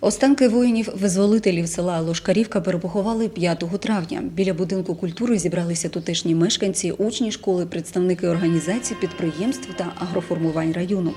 Останки воїнів-визволителів села Лошкарівка перепоховали 5 травня. Біля будинку культури зібралися тутешні мешканці, учні школи, представники організацій, підприємств та агроформувань району.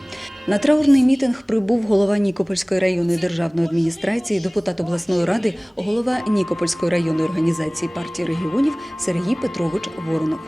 На траурний мітинг прибув голова Нікопольської районної державної адміністрації, депутат обласної ради, голова Нікопольської районної організації партії регіонів Сергій Петрович Воронов.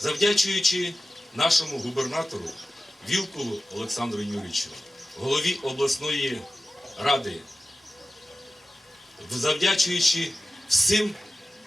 Завдячуючи нашому губернатору Вілкулу Олександру Юрійовичу, голові обласної ради, завдячуючи всім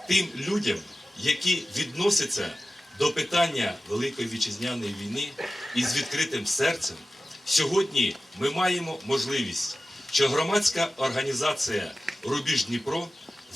тим людям, які відносяться до питання Великої вітчизняної війни із відкритим серцем, сьогодні ми маємо можливість, що громадська організація Рубіж Дніпро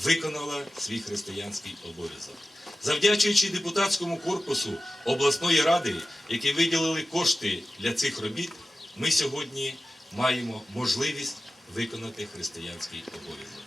виконала свій християнський обов'язок. Завдячуючи депутатському корпусу обласної ради, які виділили кошти для цих робіт, ми сьогодні маємо можливість виконати християнський обов'язок.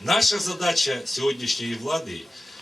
Наша задача сьогоднішньої влади,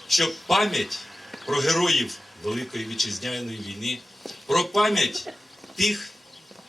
щоб пам'ять про героїв Великої вітчизняної війни, про пам'ять тих,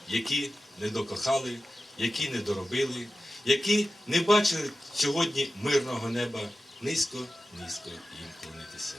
які не докохали, які не доробили, які не бачили сьогодні мирного неба, низько, низько їм клонитися.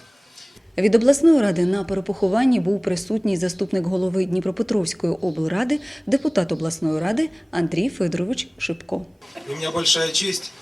Від обласної ради на перепохованні був присутній заступник голови Дніпропетровської облради, депутат обласної ради Андрій Федорович Шипко. У меня большая честь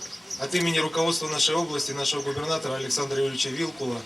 от имени руководства нашей области, нашего губернатора Александра Юрьевича Вилкула,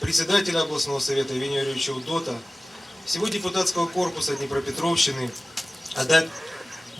председателя областного совета Евгения Юрьевича Удота, всего депутатского корпуса Днепропетровщины отдать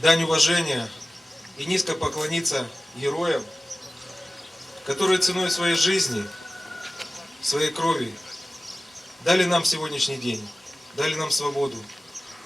дань уважения и низко поклониться героям, которые ценой своей жизни, своей крови дали нам сегодняшний день, дали нам свободу,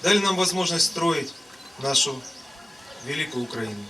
дали нам возможность строить нашу великую Украину.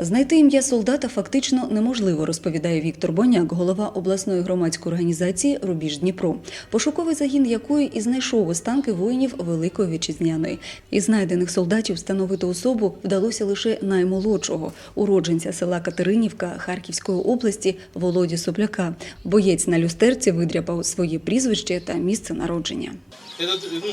Знайти ім'я солдата фактично неможливо, розповідає Віктор Боняк, голова обласної громадської організації Рубіж Дніпро, пошуковий загін якої і знайшов останки воїнів Великої вітчизняної. Із знайдених солдатів встановити особу вдалося лише наймолодшого уродженця села Катеринівка Харківської області Володі Сопляка. Боєць на люстерці видряпав своє прізвище та місце народження. Этот, ну,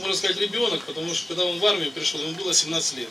можно сказать, ребенок, потому что когда он в армию пришел, ему было 17 лет.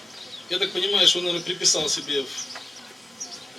Я так понимаю, что он, наверное, приписал себе в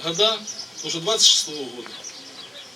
года, потому что 26 года.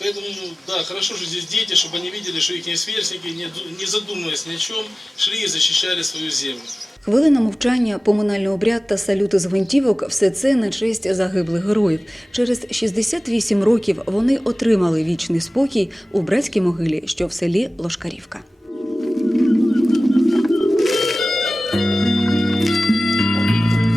Поэтому, ну, да, хорошо, что здесь дети, чтобы они видели, что их сверстники, не, ду- не задумываясь ни о чем, шли и защищали свою землю. Хвилина мовчання, поминальний обряд та салюти з гвинтівок – все це на честь загиблих героїв. Через 68 років вони отримали вічний спокій у братській могилі, що в селі Лошкарівка.